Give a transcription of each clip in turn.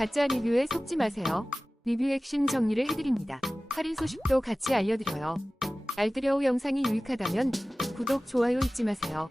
가짜 리뷰에 속지 마세요. 리뷰 핵심 정리를 해드립니다. 할인 소식도 같이 알려드려요. 알뜰여우 영상이 유익하다면 구독, 좋아요 잊지 마세요.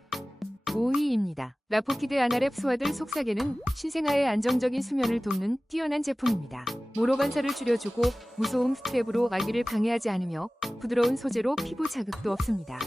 5위입니다. 라포키드 아나랩 소아들 속삭이는 신생아의 안정적인 수면을 돕는 뛰어난 제품입니다. 모로 반사를 줄여주고 무소음 스트랩으로 아기를 방해하지 않으며 부드러운 소재로 피부 자극도 없습니다.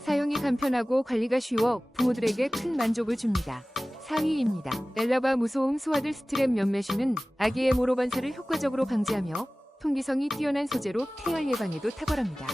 사용이 간편하고 관리가 쉬워 부모들에게 큰 만족을 줍니다. 4위입니다. 렐라바 무소음 소아들 스트랩 몇몇이는 아기의 모로 반사를 효과적으로 방지하며 통기성이 뛰어난 소재로 태열 예방에도 탁월합니다.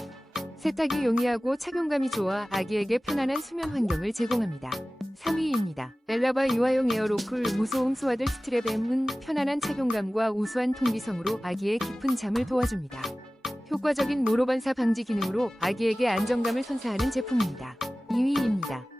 세탁이 용이하고 착용감이 좋아 아기에게 편안한 수면 환경을 제공합니다. 3위입니다. 렐라바 유아용 에어로쿨 무소음 소아들 스트랩 M은 편안한 착용감과 우수한 통기성으로 아기의 깊은 잠을 도와줍니다. 효과적인 모로 반사 방지 기능으로 아기에게 안정감을 선사하는 제품입니다.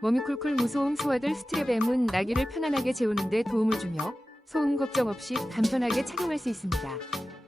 2위입니다. 머미쿨쿨 무소음 소아들 스트랩 M은 아기를 편안하게 재우는 데 도움을 주며 소음 걱정 없이 간편하게 착용할 수 있습니다.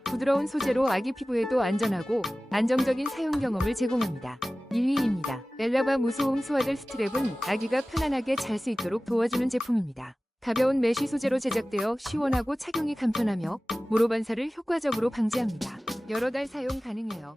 부드러운 소재로 아기 피부에도 안전하고 안정적인 사용 경험을 제공합니다. 1위입니다. 렐라바 무소음 소아들 스트랩은 아기가 편안하게 잘 수 있도록 도와주는 제품입니다. 가벼운 메쉬 소재로 제작되어 시원하고 착용이 간편하며 모로 반사를 효과적으로 방지합니다. 여러 달 사용 가능해요.